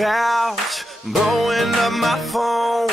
couch, blowing up my phone.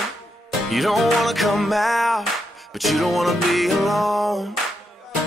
You don't wanna come out, but you don't wanna be alone.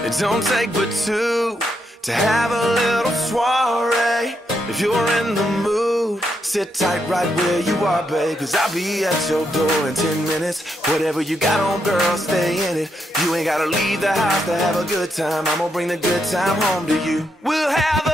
It don't take but two to have a little soiree. If you're in the mood, sit tight right where you are, babe. Cause I'll be at your door in 10 minutes. Whatever you got on, girl, stay in it. You ain't gotta leave the house to have a good time. I'm gonna bring the good time home to you. We'll have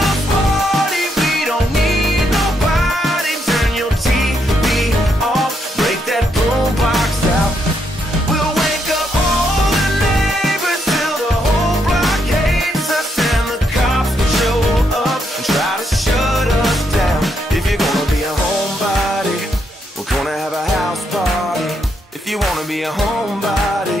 be a homebody,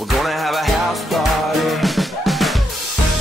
we're gonna have a house party.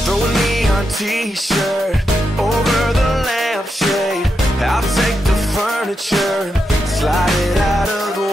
Throw a neon t-shirt over the lampshade. I'll take the furniture, slide it out of the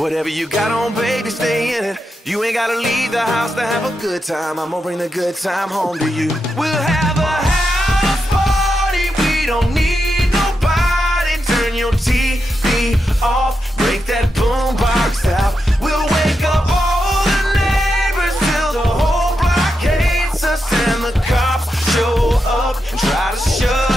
Whatever you got on, baby, stay in it. You ain't gotta leave the house to have a good time. I'm gonna bring the good time home to you. We'll have a house party. We don't need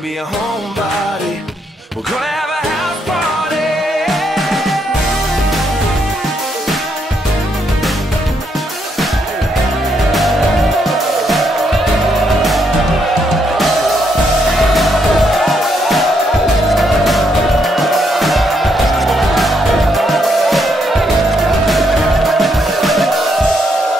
Be a homebody, we're gonna have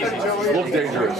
Look dangerous.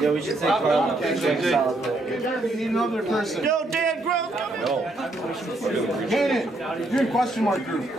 Yeah, we should say Carl. We need another person. Yo, Dan Grove, come Cannon, you're in question mark group.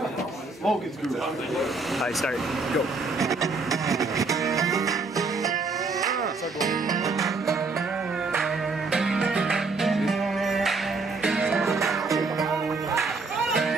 Logan's group. Alright, start. Go.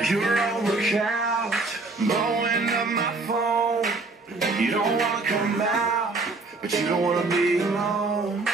You're on the couch, blowing up my phone. You don't wanna come out, but you don't wanna be alone.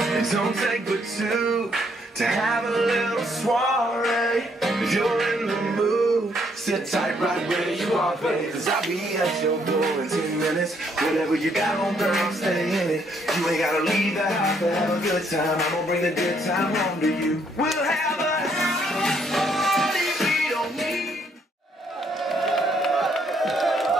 It don't take but two to have a little soiree. If you're in the mood, sit tight right where you are, babe. Cause I'll be at your door in 10 minutes. Whatever you got on, girl, stay in it. You ain't gotta leave the house to have a good time. I'm gonna bring the good time home to you. We'll have a